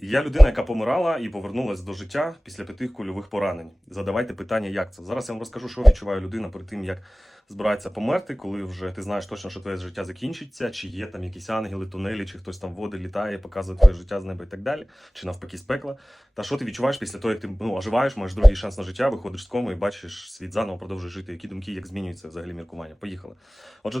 Я людина, яка помирала і повернулася до життя після п'яти кульових поранень. Задавайте питання, як це. Зараз я вам розкажу, що відчуває людина перед тим, як збирається померти, коли вже ти знаєш точно, що твоє життя закінчиться, чи є там якісь ангели, тунелі, чи хтось там води літає, показує твоє життя з неба і так далі, чи навпаки з пекла. Та що ти відчуваєш після того, як ти ну, оживаєш, маєш другий шанс на життя, виходиш з коми і бачиш світ заново продовжує жити. Які думки, як змінюється взагалі міркування? Поїхали. Отже,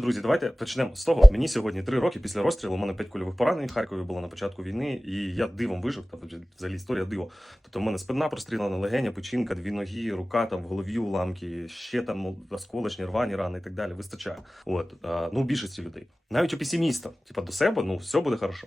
друзі, давайте почнемо з того. Мені сьогодні три роки після розстрілу. У мене п'ять кульових поранень в Харкові було на початку війни, і я дивом вижив. Та взагалі історія диво. Тобто, в мене спина прострілена, легеня, печінка, дві ноги, рука там в голові уламки, ще там осколочні, рвані рани і так далі. Вистачає. От ну, більшості людей. Навіть у песиміста, типа до себе, ну все буде хорошо.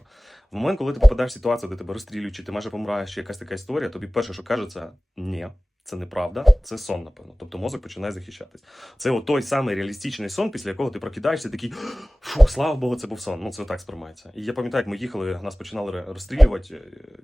В момент, коли ти попадаєш в ситуацію, де тебе розстрілюють, чи ти майже помираєш, чи якась така історія, тобі перше, що кажеться, ні. Це неправда, це сон, напевно. Тобто мозок починає захищатись. Це той самий реалістичний сон, після якого ти прокидаєшся, такий фу, слава Богу, це був сон. Ну це так сприймається. І я пам'ятаю, як ми їхали, нас починали розстрілювати,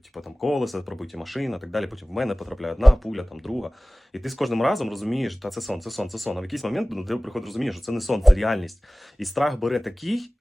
типу там колеса, пробиті машини, так далі. Потім в мене потрапляє одна пуля, там друга. І ти з кожним разом розумієш, та це сон, це сон, це сон. А в якийсь момент ну, ти приходить розуміння, що це не сон, це реальність. І страх бере такий,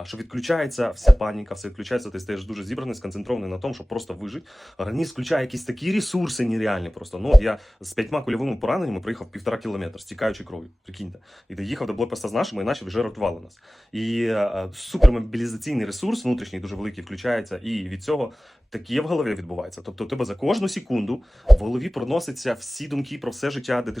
що відключається вся паніка, все відключається, ти стаєш дуже зібраний, сконцентрований на тому, щоб просто вижити. Організм включає якісь такі ресурси нереальні. Просто ну я з п'ятьма кульовими пораненнями проїхав півтора кілометра, стікаючи кров'ю. Прикиньте. І доїхав до блокпоста з нашими, і наші вже рятували нас. І е, супермобілізаційний ресурс внутрішній дуже великий включається, і від цього таке в голові відбувається. Тобто, у тебе за кожну секунду в голові проносяться всі думки про все життя, де ти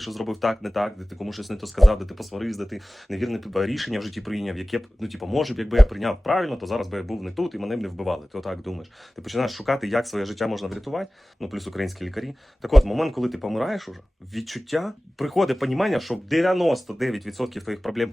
що зробив так, не так, де ти комусь щось не то сказав, де ти посварився, де ти невірне рішення в житті прийняв, яке б, ну типу, може б, якби я прийняв правильно, то зараз би я був не тут і мене б не вбивали. Ти отак думаєш. Ти починаєш шукати, як своє життя можна врятувати. Ну плюс українські лікарі. Так от, момент, коли ти помираєш уже, відчуття приходить понімання, що 99% твоїх проблем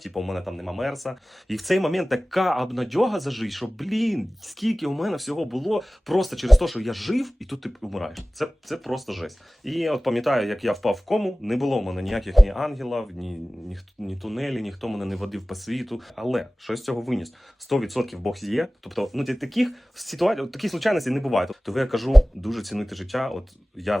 Типу, у мене там нема мерса. І в цей момент така обнадьога за життя, що блін, скільки у мене всього було просто через те, що я жив, і тут ти вмираєш. Це, це просто жесть. І от пам'ятаю, як я впав в кому, не було в мене ніяких ні ангелів, ні, ні, ні тунелі, ніхто мене не водив по світу. Але що з цього виніс? 100% Бог є. Тобто, ну таких ситуацій, таких случайностей не буває. Тому я кажу, дуже цінити життя. От я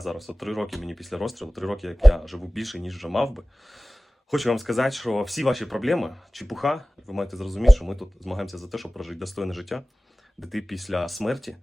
зараз, от три роки мені після розстрілу, три роки, як я живу більше, ніж вже мав би. Хочу вам сказати, що всі ваші проблеми, чепуха, ви маєте зрозуміти, що ми тут змагаємося за те, щоб прожити достойне життя, де ти після смерті,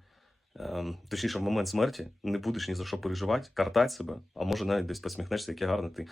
ем, точніше, в момент смерті, не будеш ні за що переживати, картати себе, а може навіть десь посміхнешся, яке гарне ти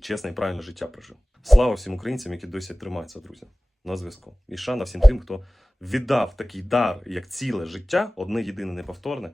чесне і правильне життя прожив. Слава всім українцям, які досі тримаються, друзі, на зв'язку. І шана всім тим, хто віддав такий дар, як ціле життя, одне єдине неповторне,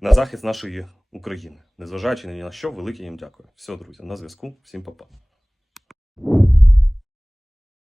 на захист нашої України. Незважаючи ні на що, велике їм дякую. Все, друзі, на зв'язку. Всім па-па.